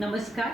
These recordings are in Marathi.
नमस्कार.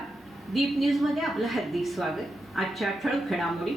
दीप न्यूजमध्ये आपलं हार्दिक स्वागत. आजच्या ठळक घडामोडी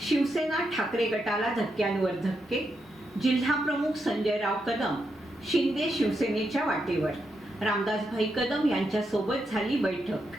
शिवसेना ठाकरे गटाला धक्क्यांवर धक्के. जिल्हा प्रमुख संजयराव कदम शिंदे शिवसेनेच्या वाटेवर. रामदासभाई कदम यांच्यासोबत झाली बैठक.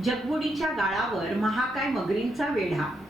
जगबुडीच्या गाळावर महाकाय मगरींचा वेढा.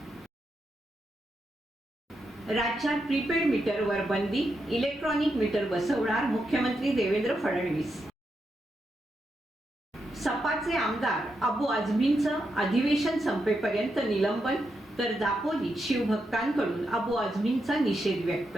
राज्यात प्रीपेड मीटरवर बंदी इलेक्ट्रॉनिक मीटर बसवणार मुख्यमंत्री देवेंद्र फडणवीस. सपाचे आमदार अबू आझमींचं अधिवेशन संपेपर्यंत निलंबन तर दापोलीत शिवभक्तांकडून अबू आझमींचा निषेध व्यक्त.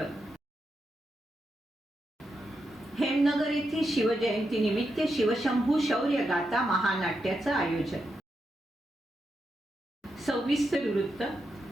हेमनगर येथे शिवजयंती निमित्त शिवशंभू शौर्य गाता महानाट्याचं आयोजन. सविस्तर वृत्त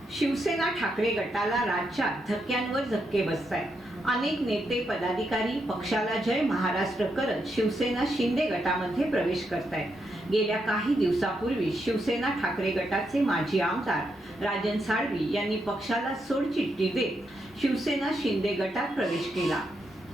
शिवसेना ठाकरे गटाला राज्यात धक्क्यांवर धक्के बसत आहेत अनेक नेते पदाधिकारी पक्षाला जय महाराष्ट्र करत शिवसेना शिंदे गटामध्ये प्रवेश करतायत. गेल्या काही दिवसापूर्वी शिवसेना ठाकरे गटाचे माजी आमदार राजन साळवी यांनी पक्षाला सोडचिठ्ठी देत शिवसेना शिंदे गटात प्रवेश केला.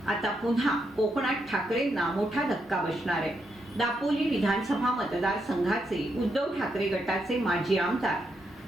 आता पुन्हा कोकणात ठाकरेंना मोठा धक्का बसणार आहे दापोली विधानसभा मतदारसंघाचे उद्धव ठाकरे गटाचे माजी आमदार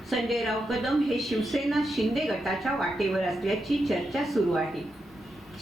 संजयराव कदम हे शिवसेना शिंदे गटाच्या वाटेवर असल्याची चर्चा सुरू आहे.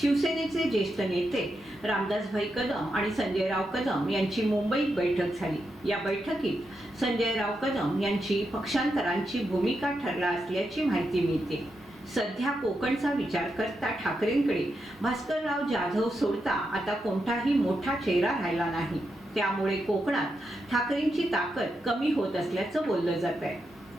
शिवसेनेचे ज्येष्ठ नेते रामदासभाई कदम आणि संजयराव कदम यांची मुंबईत बैठक झाली. या बैठकीत संजयराव कदम यांची पक्षांतरांची भूमिका ठरला असल्याची माहिती मिळते. सध्या कोकणचा विचार करता ठाकरेंकडे भास्करराव जाधव सोडता आता कोणताही मोठा चेहरा राहिला नाही. त्यामुळे कोकणात ठाकरेंची ताकद कमी होत असल्याचं बोललं जात आहे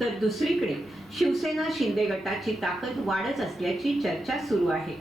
तर दुसरीकडे शिवसेना शिंदे गटाची ताकद वाढत असल्याची चर्चा सुरू आहे.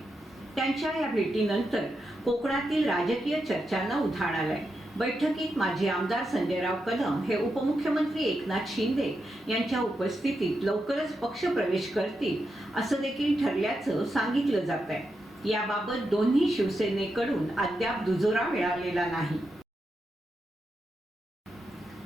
त्यांच्या या भेटीनंतर कोकणातील राजकीय चर्चांना उधाण आलंय. बैठकीत माजी आमदार संजयराव कदम हे उपमुख्यमंत्री एकनाथ शिंदे यांच्या उपस्थितीत लवकरच पक्ष प्रवेश करतील असं देखील ठरल्याचं सांगितलं जात आहे याबाबत दोन्ही शिवसेनेकडून अद्याप दुजोरा मिळालेला नाही.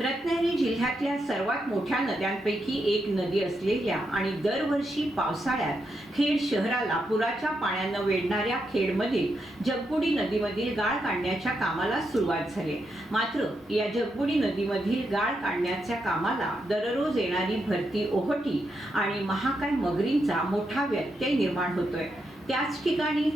रत्नागिरी जिल्ह्यातल्या सर्वात मोठ्या नद्यांपैकी एक नदी असलेल्या आणि दरवर्षी पावसाळ्यात खेड शहराला पुराच्या पाण्यानं वेढणाऱ्या खेडमधील जगबुडी नदीमधील गाळ काढण्याच्या कामाला सुरुवात झाली. मात्र या जगबुडी नदीमधील गाळ काढण्याच्या कामाला दररोज येणारी भरती ओहटी आणि महाकाय मगरींचा मोठा व्यत्यय निर्माण होतोय. त्याच ठिकाणी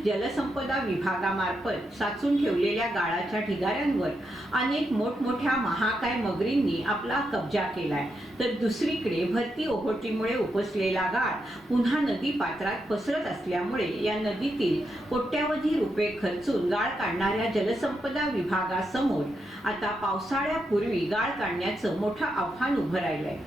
जलसंपदा विभागामार्फत साचून ठेवलेल्या गाळाच्या ढिगाऱ्यांवर अनेक मोठमोठ्या महाकाय मगरींनी आपला कब्जा केलाय. तर दुसरीकडे भरती ओहोटीमुळे उपसलेला गाळ पुन्हा नदी पात्रात पसरत असल्यामुळे या नदीतील कोट्यावधी रुपये खर्चून गाळ काढणाऱ्या जलसंपदा विभागासमोर आता पावसाळ्यापूर्वी गाळ काढण्याचं मोठं आव्हान उभं राहिलंय.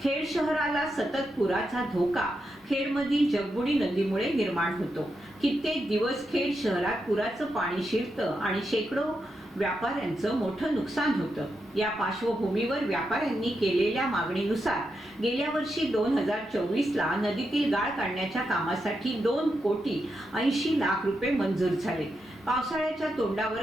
खेड शहराला सतत पुराचा धोका. खेडमधील जगबुडी नदीमुळे निर्माण होतो. कित्येक दिवस खेड शहरात पुराचं पाणी शिरतं आणि शेकडो व्यापाऱ्यांचं मोठं नुकसान होतं. या पार्श्वभूमीवर व्यापाऱ्यांनी केलेल्या मागणीनुसार गेल्या वर्षी दोन हजार चोवीसला नदीतील गाळ काढण्याच्या कामासाठी दोन कोटी ऐंशी लाख रुपये मंजूर झाले. पावसाळ्याच्या तोंडावर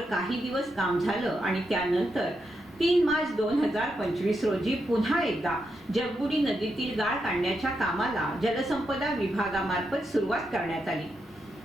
काही दिवस काम झालं आणि त्यानंतर तीन मार्च दोन हजार पंचवीस रोजी पुन्हा एकदा जगबुडी नदीतील गाळ काढण्याच्या कामाला जलसंपदा विभागामार्फत सुरुवात करण्यात आली.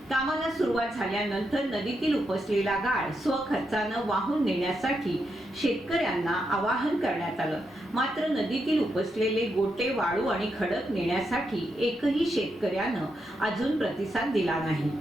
कामाला सुरुवात झाल्यानंतर नदीतील उपसलेला गाळ स्वखर्चानं वाहून नेण्यासाठी शेतकऱ्यांना आवाहन करण्यात आलं. मात्र नदीतील उपसलेले गोटे वाळू आणि खडक नेण्यासाठी एकही शेतकऱ्यानं अजून प्रतिसाद दिला नाही.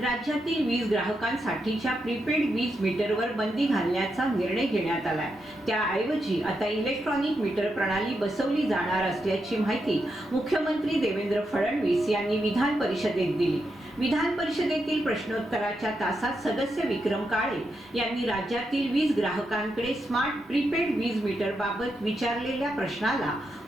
राज्यातील वीज ग्राहकांसाठीच्या प्रीपेड वीज मीटरवर बंदी घालण्याचा निर्णय घेण्यात आलाय. त्याऐवजी आता इलेक्ट्रॉनिक मीटर प्रणाली बसवली जाणार असल्याची माहिती मुख्यमंत्री देवेंद्र फडणवीस यांनी विधान परिषदेत दिली. विधान परिषदेतील प्रश्नोत्तराच्या तासात सदस्य विक्रम काळे यांनी राज्यातील वीज ग्राहकांकडे स्मार्ट प्रीपेड वीज मीटर बाबत विचारलेल्या प्रश्नाला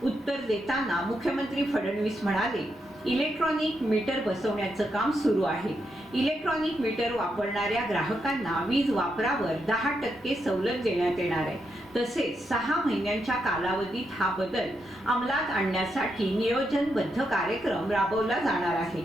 उत्तर देताना मुख्यमंत्री फडणवीस म्हणाले इलेक्ट्रॉनिक मीटर बसवण्याचं काम सुरू आहे. इलेक्ट्रॉनिक मीटर वापरणाऱ्या ग्राहकांना वीज वापरावर दहा टक्के सवलत देण्यात येणार आहे. तसेच सहा महिन्यांच्या कालावधीत हा बदल अंमलात आणण्यासाठी नियोजनबद्ध कार्यक्रम राबवला जाणार आहे.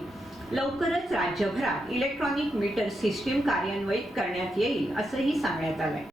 लवकरच राज्यभरात इलेक्ट्रॉनिक मीटर सिस्टीम कार्यान्वित करण्यात येईल असंही सांगण्यात आलंय.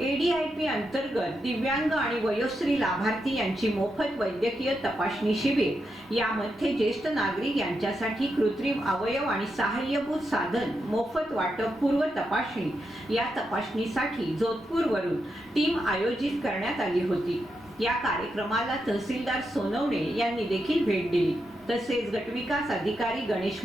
एडीआयपी अंतर्गत दिव्यांग आणि वयोश्री लाभार्थी यांची मोफत वैद्यकीय तपासणी शिबिर. यामध्ये ज्येष्ठ नागरिक यांच्यासाठी कृत्रिम अवयव आणि सहाय्यभूत साधन मोफत वाटप पूर्व तपासणी. या तपासणीसाठी जोधपूरवरून टीम आयोजित करण्यात आली होती. या कार्यक्रमाला तहसीलदार सोनवणे यांनी देखील भेट दिली. तसेच गटविकास अधिकारी गणेश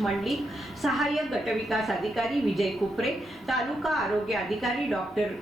मंडलिक सहाय्यक गटविकास अधिकारी विजय कुपरे तालुका आरोग्य अधिकारी डॉक्टर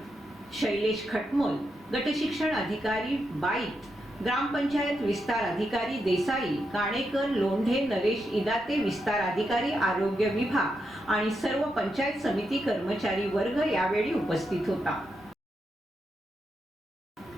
शैलेश खटमोल गटशिक्षण अधिकारी बाईत ग्रामपंचायत विस्तार अधिकारी देसाई काणेकर लोंढे नरेश इदाते विस्तार अधिकारी आरोग्य विभाग आणि सर्व पंचायत समिती कर्मचारी वर्ग यावेळी उपस्थित होता.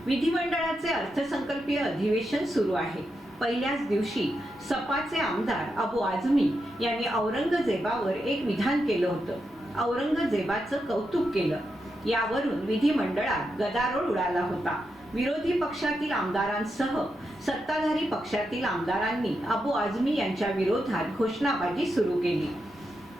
विधिमंडळाचे अर्थसंकल्पीय अधिवेशन सुरू आहे. पहिल्याच दिवशी सपाचे आमदार अबू आझमी यांनी औरंगजेबावर एक विधान केलं होतं. औरंगजेबाचं कौतुक केलं. यावरून विधिमंडळात गदारोळ उडाला होता. विरोधी पक्षातील आमदारांसह सत्ताधारी पक्षातील आमदारांनी अबू आझमी यांच्या विरोधात घोषणाबाजी सुरू केली.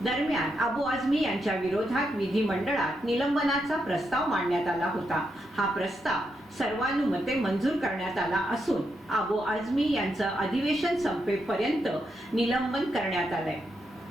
दरम्यान अबू आझमी यांच्या विरोधात विधिमंडळात निलंबनाचा प्रस्ताव मांडण्यात आला होता. हा प्रस्ताव सर्वानुमते मंजूर करण्यात आला असून अबू आझमी यांचं अधिवेशन संपेपर्यंत निलंबन करण्यात आलंय.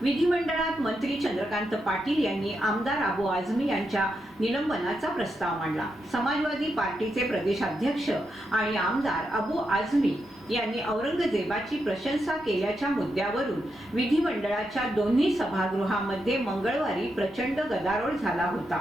विधिमंडळात मंत्री चंद्रकांत पाटील यांनी आमदार अबू आझमी यांच्या निलंबनाचा प्रस्ताव मांडला. समाजवादी पार्टीचे प्रदेशाध्यक्ष आणि आमदार अबू आझमी यांनी औरंगजेबाची प्रशंसा केल्याच्या मुद्द्यावरून विधिमंडळाच्या दोन्ही सभागृहामध्ये मंगळवारी प्रचंड गदारोळ झाला होता.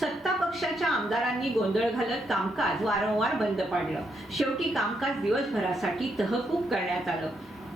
सत्ता पक्षाच्या आमदारांनी गोंधळ घालत कामकाज वारंवार बंद पाडलं. शेवटी कामकाज दिवसभरासाठी तहकूब करण्यात आलं.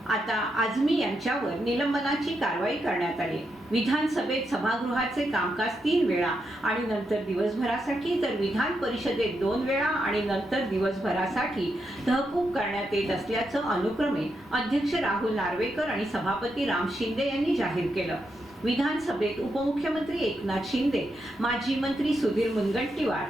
आता आझमी यांच्यावर निलंबनाची कारवाई करण्यात आली. विधानसभेत सभागृहाचे कामकाज तीन वेळा आणि नंतर दिवसभरासाठी तर विधान परिषदेत दोन वेळा आणि नंतर दिवसभरासाठी तहकूब करण्यात येत असल्याचं अनुक्रमे अध्यक्ष राहुल नार्वेकर आणि सभापती राम शिंदे यांनी जाहीर केलं. विधानसभेत उपमुख्यमंत्री एकनाथ शिंदे माजी मंत्री सुधीर मुनगंटीवार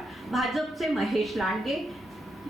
भाजपचे महेश लांडगे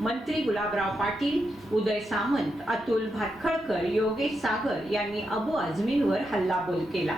मंत्री गुलाबराव पाटील उदय सामंत अतुल भातखळकर योगेश सागर यांनी अबू आझमींवर हल्लाबोल केला.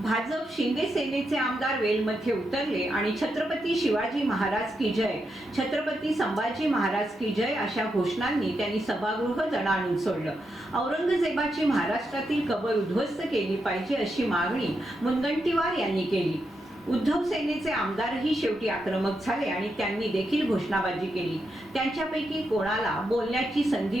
भाजप शिंदे सेनेचे आमदार वेलमध्ये उतरले आणि छत्रपती शिवाजी महाराज की जय छत्रपती संभाजी महाराज की जय अशा घोषणांनी त्यांनी सभागृह जणाणून सोडलं. औरंगजेबाची महाराष्ट्रातील कबर उद्ध्वस्त केली पाहिजे अशी मागणी मुनगंटीवार यांनी केली. उद्धव सेनेचे आमदारही शेवटी आक्रमक झाले आणि त्यांनी देखील घोषणाबाजी केली. त्यांच्यापैकी कोणाला बोलण्याची संधी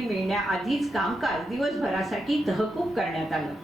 मिळण्याआधीच कामकाज दिवसभरासाठी तहकूब करण्यात आलं.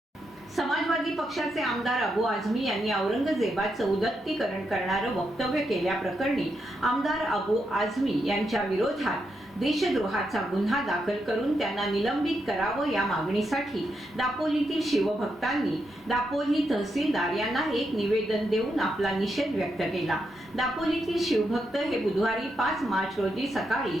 समाजवादी पक्षाचे आमदार अबू आझमी यांनी औरंगजेबाचं उदत्तीकरण करणारं वक्तव्य केल्याप्रकरणी आमदार अबू आझमी यांच्या विरोधात देशद्रोहाचा गुन्हा दाखल करून त्यांना निलंबित करावं या मागणीसाठी दापोलीतील शिवभक्तांनी दापोली तहसीलदार यांना एक निवेदन देऊन आपला निषेध व्यक्त केला. दापोलीतील शिवभक्त हे बुधवारी पाच मार्च रोजी सकाळी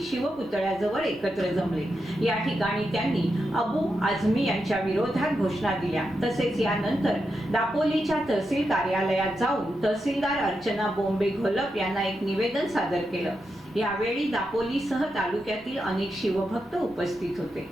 शिवपुतळ्याजवळ एकत्र जमले. या ठिकाणी त्यांनी अबू आझमी यांच्या विरोधात घोषणा दिल्या. तसेच यानंतर दापोलीच्या तहसील कार्यालयात जाऊन तहसीलदार अर्चना बोंबे घोलप यांना एक निवेदन सादर केलं. यावेळी दापोलीसह तालुक्यातील अनेक शिवभक्त उपस्थित होते.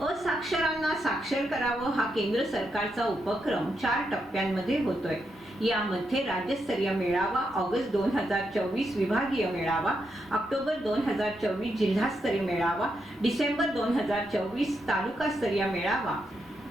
असाक्षरांना साक्षर करावं हा केंद्र सरकारचा उपक्रम चार टप्प्यांमध्ये होतोय. यामध्ये राज्यस्तरीय मेळावा ऑगस्ट दोन हजार चोवीस विभागीय मेळावा ऑक्टोबर दोन हजार चोवीस जिल्हास्तरीय मेळावा डिसेंबर दोन हजार चोवीस तालुकास्तरीय मेळावा.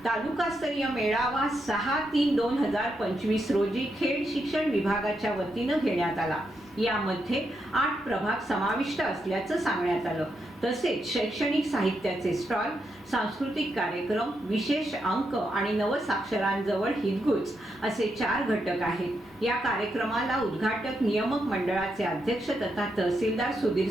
तालुकास्तरीय मेळावा सहा तीन दोन हजार पंचवीस रोजी खेड शिक्षण विभागाच्या वतीनं घेण्यात आला. यामध्ये आठ प्रभाग समाविष्ट असल्याचं सांगण्यात आलं. तसेच शैक्षणिक साहित्याचे स्टॉल सांस्कृतिक कार्यक्रम विशेष अंक आणि नवसाक्षरांजवळ हितगुज असे चार घटक आहेत. या कार्यक्रमाला उद्घाटक नियामक मंडळाचे अध्यक्ष तथा तहसीलदार सुधीर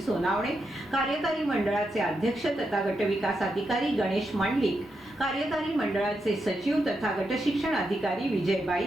सोनावणे कार्यकारी मंडळाचे अध्यक्ष तथा गटविकास अधिकारी गणेश मंडलिक कार्यकारी मंडळाचे सचिव तथा गटशिक्षण अधिकारी विजयबाई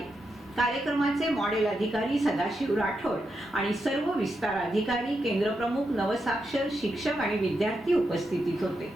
कार्यक्रमाचे मॉडेल अधिकारी सदाशिव राठोड आणि सर्व विस्तार अधिकारी केंद्रप्रमुख नवसाक्षर शिक्षक आणि विद्यार्थी उपस्थितीत होते.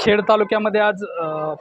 खेड तालुक्यामध्ये आज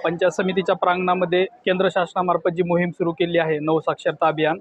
पंचायत समितीच्या प्रांगणामध्ये केंद्र शासनामार्फत जी मोहीम सुरू केली आहे नवसाक्षरता अभियान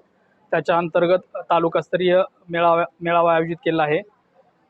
त्याच्या अंतर्गत तालुकास्तरीय मेळावा मेळावा आयोजित केला आहे.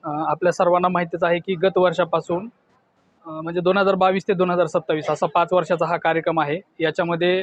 आपल्या सर्वांना माहितीच आहे की गत वर्षापासून म्हणजे दोन हजार बावीस ते दोन हजार सत्तावीस असा पाच वर्षाचा हा कार्यक्रम आहे. याच्यामध्ये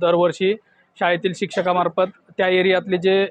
दरवर्षी शाळेतील शिक्षकामार्फत त्या एरियातले जे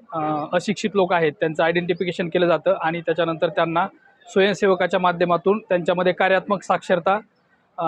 अशिक्षित लोक आहेत त्यांचं आयडेंटिफिकेशन केलं जातं आणि त्याच्यानंतर त्यांना स्वयंसेवकाच्या माध्यमातून त्यांच्यामध्ये कार्यात्मक साक्षरता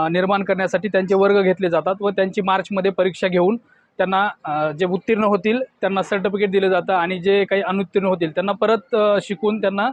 निर्माण करण्यासाठी त्यांचे वर्ग घेतले जातात व त्यांची मार्चमध्ये परीक्षा घेऊन त्यांना जे उत्तीर्ण होतील त्यांना सर्टिफिकेट दिलं जातं आणि जे काही अनुत्तीर्ण होतील त्यांना परत शिकून त्यांना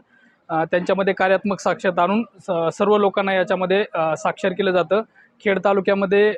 त्यांच्यामध्ये कार्यात्मक साक्षरता आणून स सर्व लोकांना याच्यामध्ये साक्षर केलं जातं. खेड तालुक्यामध्ये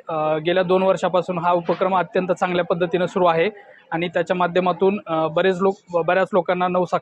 गेल्या दोन वर्षापासून हा उपक्रम अत्यंत चांगल्या पद्धतीनं सुरू आहे आणि त्याच्या माध्यमातून बरेच लोक बऱ्याच लोकांना नवसाक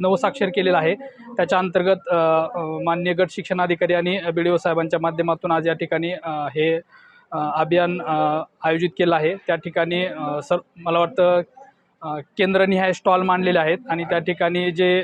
नवसाक्षर केलेलं आहे. त्याच्या अंतर्गत मान्य माननीय गट शिक्षणाधिकारी आणि बी डी ओ साहेबांच्या माध्यमातून आज या ठिकाणी हे अभियान आयोजित केलं आहे. त्या ठिकाणी सर मला वाटतं केंद्रनिहाय स्टॉल मांडलेले आहेत आणि त्या ठिकाणी जे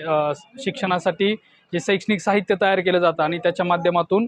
शिक्षणासाठी जे शैक्षणिक साहित्य तयार केलं जातं आणि त्याच्या माध्यमातून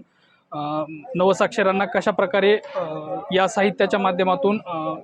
नवसाक्षरांना कशा प्रकारे या साहित्याच्या माध्यमातून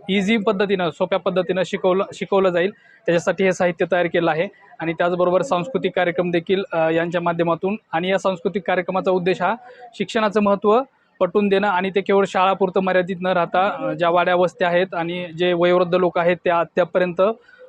इझी पद्धतीनं सोप्या पद्धतीनं शिकवलं शिकवलं जाईल त्याच्यासाठी हे साहित्य तयार केलं आहे. आणि त्याचबरोबर सांस्कृतिक कार्यक्रम देखील यांच्या माध्यमातून आणि या सांस्कृतिक कार्यक्रमाचा उद्देश हा शिक्षणाचं महत्त्व पटवून देणं आणि ते केवळ शाळापुरतं मर्यादित न राहता ज्या वाड्या वस्त्या आहेत आणि जे वयोवृद्ध लोक आहेत त्या अद्यापपर्यंत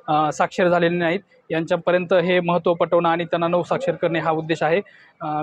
साक्षर झालेले नाहीत. यांच्यापर्यंत हे महत्त्व पटवणं आणि त्यांना नऊ साक्षर करणे हा उद्देश आहे.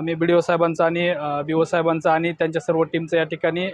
मी बी डी ओ साहेबांचा आणि बी ओ साहेबांचा आणि त्यांच्या सर्व टीमचं या ठिकाणी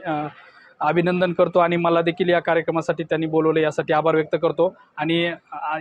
अभिनंदन करतो आणि मला देखील या कार्यक्रमासाठी त्यांनी बोलवलं यासाठी आभार व्यक्त करतो. आणि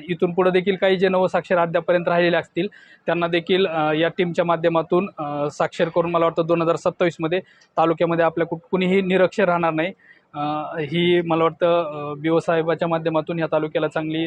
इथून पुढं देखील काही जे नवसाक्षर अद्यापर्यंत राहिलेले असतील त्यांना देखील या टीमच्या माध्यमातून साक्षर करून मला वाटतं दोन हजार सत्तावीसमध्ये तालुक्यामध्ये आपल्या कुठ कुणीही निरक्षर राहणार नाही. ही मला वाटतं बी ओ साहेबाच्या माध्यमातून ह्या तालुक्याला चांगली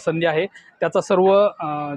संधी आहे. त्याचा सर्व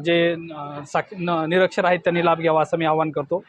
जे अ, साक निरक्षर आहेत त्यांनी लाभ घ्यावा असं मी आवाहन करतो.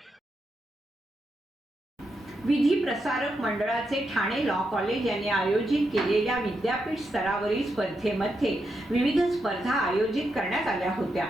विधी प्रसारक मंडळाचे ठाणे लॉ कॉलेज यांनी आयोजित केलेल्या विद्यापीठ स्तरावरील स्पर्धेमध्ये विविध स्पर्धा आयोजित करण्यात आल्या होत्या.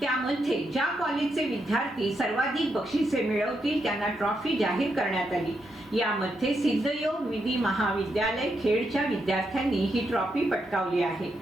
त्यामध्ये ज्या कॉलेजचे विद्यार्थी सर्वाधिक बक्षिसे मिळवतील त्यांना ट्रॉफी जाहीर करण्यात आली. यामध्ये सिद्धयोग विधी महाविद्यालय खेडच्या विद्यार्थ्यांनी ही ट्रॉफी पटकावली आहे.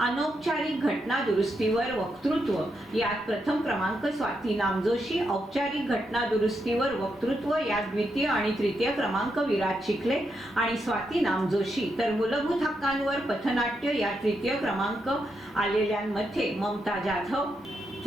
अनौपचारिक घटना दुरुस्तीवर वक्तृत्व. यात प्रथम क्रमांक स्वाती नामजोशी औपचारिक घटना दुरुस्तीवर वक्तृत्व. यात द्वितीय आणि तृतीय क्रमांक विराज चिखले आणि स्वाती नामजोशी. तर मूलभूत हक्कांवर पथनाट्य या तृतीय क्रमांक आलेल्यांमध्ये ममता जाधव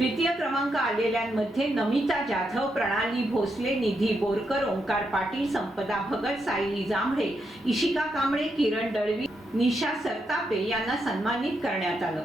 तृतीय क्रमांक आलेल्यांमध्ये नमिता जाधव प्रणाली भोसले निधी बोरकर ओंकार पाटील संपदा भगत सायली जांभळे इशिका कांबळे किरण दळवी निशा सरतापे यांना सन्मानित करण्यात आलं.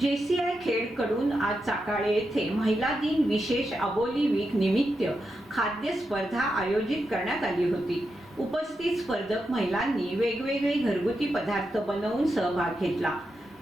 जेसीआय खेडकडून आज चाकाळे येथे महिला दिन विशेष अबोली वीक निमित्त खाद्य स्पर्धा आयोजित करण्यात आली होती. उपस्थित स्पर्धक महिलांनी वेगवेगळे घरगुती पदार्थ बनवून सहभाग घेतला.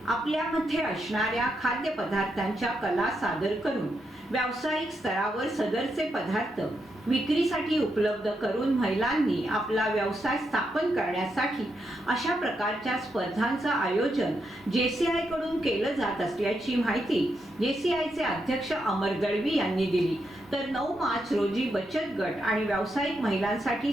आपल्यामध्ये असणाऱ्या खाद्यपदार्थांच्या कला सादर करून व्यावसायिक स्तरावर सदरचे पदार्थ विक्रीसाठी उपलब्ध करून महिलांनी आपला व्यवसाय स्थापन करण्यासाठी अशा प्रकारच्या स्पर्धांचं आयोजन जे सी आयकडून केलं जात असल्याची माहिती जे सी आयचे अध्यक्ष अमर गळवी यांनी दिली. तर नऊ मार्च रोजी बचत गट आणि व्यावसायिक महिलांसाठी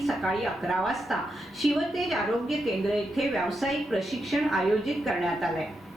सकाळी अकरा वाजता शिवतेज आरोग्य केंद्र येथे व्यावसायिक प्रशिक्षण आयोजित करण्यात आलं आहे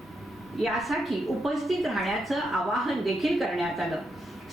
यासाठी उपस्थित राहण्याचं आवाहन देखील करण्यात आलं.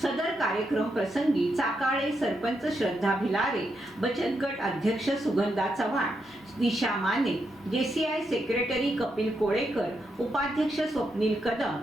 सदर कार्यक्रम प्रसंगी चाकाळे सरपंच श्रद्धा भिलारे बचत गट अध्यक्ष सुगंधा चव्हाण दिशा माने जेसीआय सेक्रेटरी कपिल कोळेकर उपाध्यक्ष स्वप्नील कदम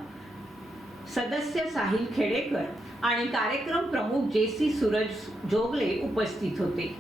सदस्य साहिल खेडेकर आणि कार्यक्रम प्रमुख जेसी सूरज जोगले उपस्थित होते.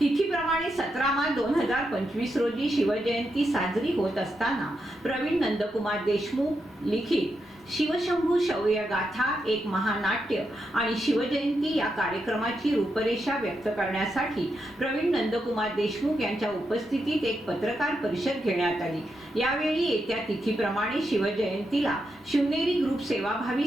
तिथीप्रमाणे सतरा मार्च दोन हजार पंचवीस रोजी शिवजयंती साजरी होत असताना प्रवीण नंदकुमार देशमुख लिखित शिवशंभू शौर्य गाथा एक महानाट्य आणि शिवजयंती या कार्यक्रमाची रूपरेषा व्यक्त करण्यासाठी प्रवीण नंदकुमार देशमुख यांच्या उपस्थितीत एक पत्रकार परिषद घेण्यात आली. यावेळी येत्या तिथीप्रमाणे शिवजयंतीला शिवनेरी ग्रुप सेवाभावी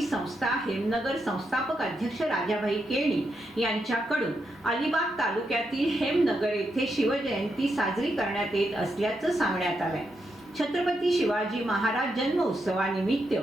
संस्था हेमनगर संस्थापक अध्यक्ष राजाभाई केणी यांच्याकडून अलिबाग तालुक्यातील हेमनगर येथे शिवजयंती साजरी करण्यात येत असल्याचं सांगण्यात आलंय. छत्रपती शिवाजी महाराज जन्म उत्सवानिमित्त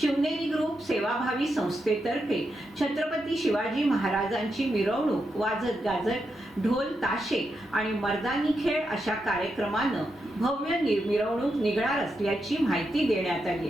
शिवनेरी ग्रुप सेवाभावी संस्थेतर्फे छत्रपती शिवाजी महाराजांची मिरवणूक वाजत गाजत ढोल ताशे आणि मर्दानी खेळ अशा कार्यक्रमानं भव्य मिरवणूक निघणार असल्याची माहिती देण्यात आली.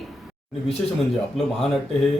आणि विशेष म्हणजे आपलं महानाट्य हे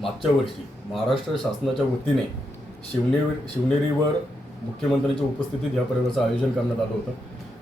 मागच्या वर्षी महाराष्ट्र शासनाच्या वतीने शिवनेरी शिवनेरीवर मुख्यमंत्र्यांच्या उपस्थितीत या प्रयोगाचं आयोजन करण्यात आलं होतं.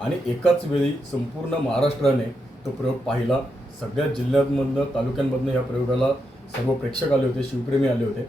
आणि एकाच वेळी संपूर्ण महाराष्ट्राने तो प्रयोग पाहिला. सगळ्या जिल्ह्यांमधनं तालुक्यांमधनं या प्रयोगाला सर्व प्रेक्षक आले होते शिवप्रेमी आले होते.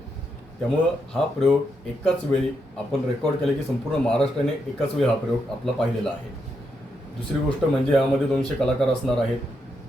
त्यामुळं हा प्रयोग एकाच वेळी आपण रेकॉर्ड केले की संपूर्ण महाराष्ट्राने एकाच वेळी हा प्रयोग आपला पाहिलेला आहे. दुसरी गोष्ट म्हणजे यामध्ये दोनशे कलाकार असणार आहेत.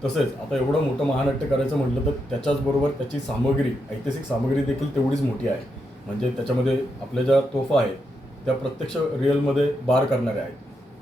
तसेच आता एवढं मोठं महानाट्य करायचं म्हटलं तर त्याच्याचबरोबर त्याची सामग्री ऐतिहासिक सामग्री देखील तेवढीच मोठी आहे. म्हणजे त्याच्यामध्ये आपल्या ज्या तोफा आहेत त्या प्रत्यक्ष रिअलमध्ये बार करणाऱ्या आहेत.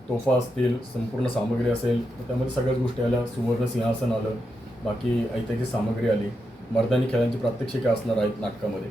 तोफा असतील संपूर्ण सामग्री असेल तर त्यामध्ये सगळ्याच गोष्टी आल्या. सुवर्ण सिंहासन आलं. बाकी ऐतिहासिक सामग्री आली. मर्दानी खेळांची प्रात्यक्षिका असणार आहेत नाटकामध्ये.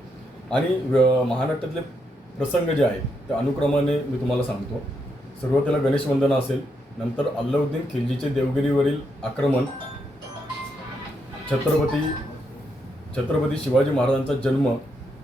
आणि व- महानाट्यातले प्रसंग जे आहेत त्या अनुक्रमाने मी तुम्हाला सांगतो. सुरुवातीला गणेश वंदना असेल नंतर अल्लाउद्दीन खिलजीचे देवगिरीवरील आक्रमण छत्रपती छत्रपती शिवाजी महाराजांचा जन्म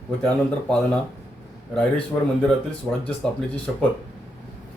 व त्यानंतर पालना रायरेश्वर मंदिरातील स्वराज्य स्थापनेची शपथ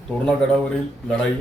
तोरणागडावरील लढाई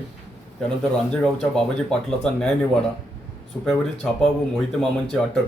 त्यानंतर रांजेगावच्या बाबाजी पाटलाचा न्यायनिवाडा सुप्यावरील छापा व मोहिते मामांची अटक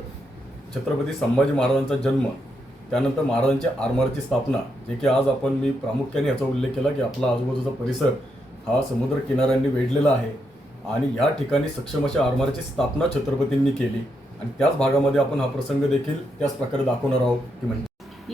छत्रपती संभाजी महाराजांचा जन्म त्यानंतर महाराजांच्या आरमारची स्थापना जे की आज आपण मी प्रामुख्याने याचा उल्लेख केला की आपला आजूबाजूचा परिसर हा समुद्र किनाऱ्यांनी वेढलेला आहे आणि या ठिकाणी सक्षम अशा आरमाराची स्थापना छत्रपतींनी केली. आणि त्याच भागामध्ये आपण हा प्रसंग देखील त्याच प्रकारे दाखवणार आहोत की म्हणजे